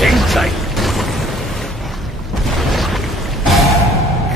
展開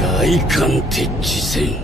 外観鉄地戦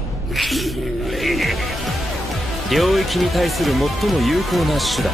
領域に対する最も有効な手段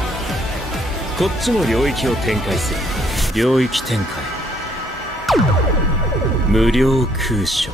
こっちも領域を展開する領域展開無料空所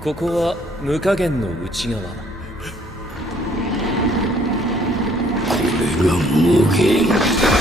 ここは無加減の内側。これが無限だ